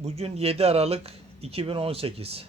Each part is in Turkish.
Bugün 7 Aralık 2018.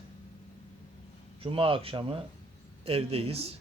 Cuma akşamı evdeyiz.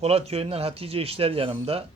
Polat köyünden Hatice işler yanımda.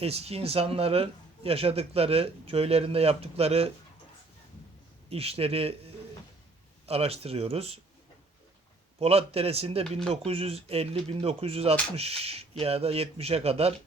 Eski insanların yaşadıkları, köylerinde yaptıkları işleri araştırıyoruz. Polat Deresi'nde 1950-1960 ya da 70'e kadar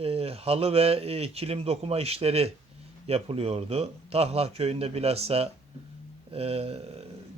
e, halı ve e, kilim dokuma işleri yapılıyordu. Tahlah köyünde bilhassa e,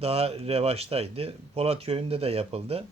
daha revaçtaydı. Polat köyünde de yapıldı.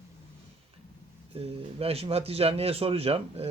E, ben şimdi Hatice anneye soracağım. E,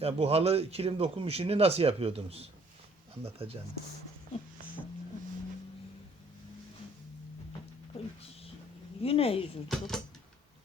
ya bu halı kilim dokum işini nasıl yapıyordunuz? Anlatacağım. Yüne yüzürdük,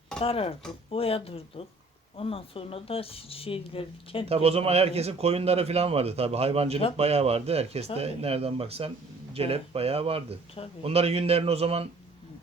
karardık, boyadırdık. Ondan sonra da ş- şeyler kent Tabi o zaman yapıldı. herkesin koyunları falan vardı tabi. Hayvancılık Tabii. bayağı vardı. Herkeste Tabii. nereden baksan celep bayağı vardı. Tabii. Onların yünlerini o zaman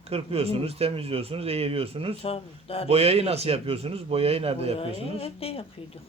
kırpıyorsunuz, temizliyorsunuz, eğiriyorsunuz. Tabii, dar- Boyayı nasıl yapıyorsunuz? Boyayı nerede Boyayı yapıyorsunuz? evde yapıyorduk.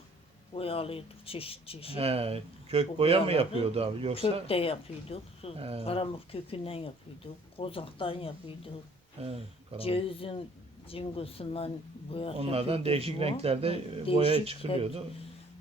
Boya alıyorduk çeşit çeşit. He, kök Bu boya mı boyaları yapıyordu abi yoksa? Kök de yapıyorduk. He. Karamuk kökünden yapıyorduk. Kozaktan yapıyorduk. He, karanlık. Cevizin cingosundan boya Onlardan yapıyorduk. değişik Bu- renklerde Değişik boya hep çıkılıyordu.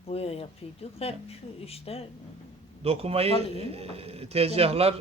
Boya yapıyorduk. Hep işte Dokumayı Halıyı- e, tezgahlar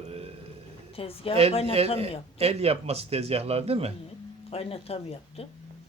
tezgah el, kaynatam el, yaptı. el yapması tezgahlar değil mi? Evet, Kaynatam yaptı.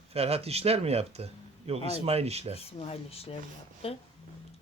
Ferhat işler mi yaptı? Yok Hayır. İsmail işler. İsmail işler yaptı.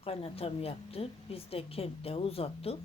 Kaynatam yaptı. Biz de kentte uzattık.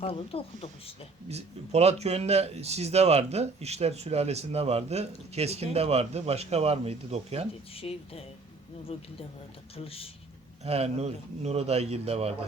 Halı dokuduk işte. Biz, Polat köyünde sizde vardı. İşler sülalesinde vardı. Keskin'de vardı. Başka var mıydı dokuyan? Şeyde Nurgül'de vardı. Kılıç. He, Nur, Nurodaygil'de vardı.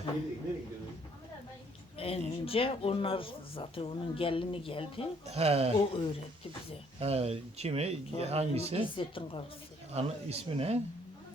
En önce onlar zaten onun gelini geldi. He, O öğretti bize. he, kimi? Hangisi? İzzet'in karısı. Ana, ismi ne?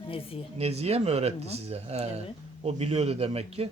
Nezihe. Nezihe mi öğretti size? He. Evet. O biliyordu demek ki.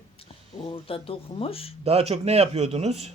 Orada dokumuş. Daha çok ne yapıyordunuz?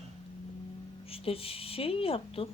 İşte şey yaptık.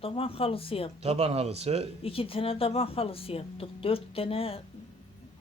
Taban halısı yaptık. Taban halısı. İki tane taban halısı yaptık. Dört tane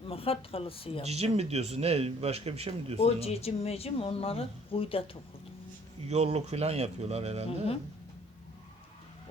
makat halısı yaptık. Cicim mi diyorsun? Ne? Başka bir şey mi diyorsun? O ona? cicim mecim onları kuyuda dokuduk. Yolluk falan yapıyorlar herhalde. Hı hı.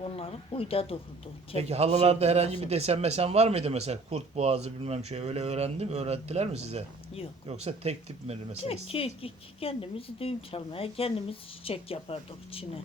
Onları kuyuda dokuduk. Peki halılarda şey, herhangi bir desen mesen var mıydı mesela? Kurt boğazı bilmem şey öyle öğrendi mi? Öğrettiler mi size? Yok. Yoksa tek tip mi mesela? Tek, tek, tek- kendimiz düğün çalmaya, kendimiz çiçek yapardık içine.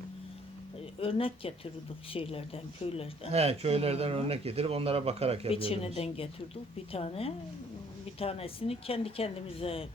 Ee, Örnek getirirdik şeylerden, köylerden. He köylerden örnek getirip onlara bakarak Bir yapıyordunuz. çineden getirdik bir tane. Bir tanesini kendi kendimize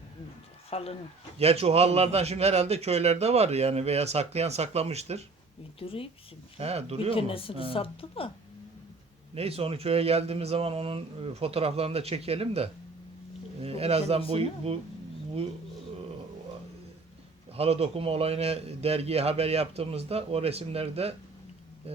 halın Gerçi o halılardan şimdi herhalde köylerde var yani veya saklayan saklamıştır. Bir duruyor bizim. He Bir duruyor mu? tanesini He. sattı da. Neyse onu köye geldiğimiz zaman onun e, fotoğraflarını da çekelim de e, en azından bu kendisini- bu bu e, halı dokuma olayını dergiye haber yaptığımızda o resimlerde e,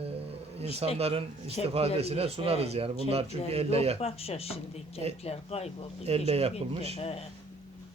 insanların istifadesine Kepler- sunarız he, yani. Bunlar çünkü kepler elle yok, yap Bakşa şimdi kepler kayboldu. elle geçti yapılmış. gitti. He.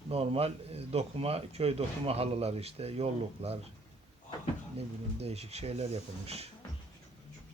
normal e, dokuma köy dokuma halılar işte yolluklar ne bileyim değişik şeyler yapılmış.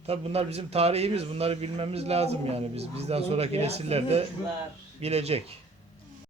Tabi bunlar bizim tarihimiz. Bunları bilmemiz lazım yani. Biz bizden sonraki nesiller de bilecek.